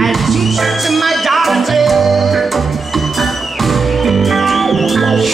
and teacher to my daughter.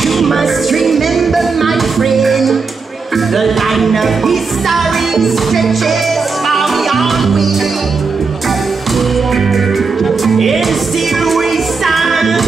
You must remember, my friend, the line of history stretches far beyond we. And still we stand,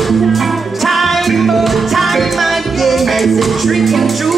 time time again as drinking truth.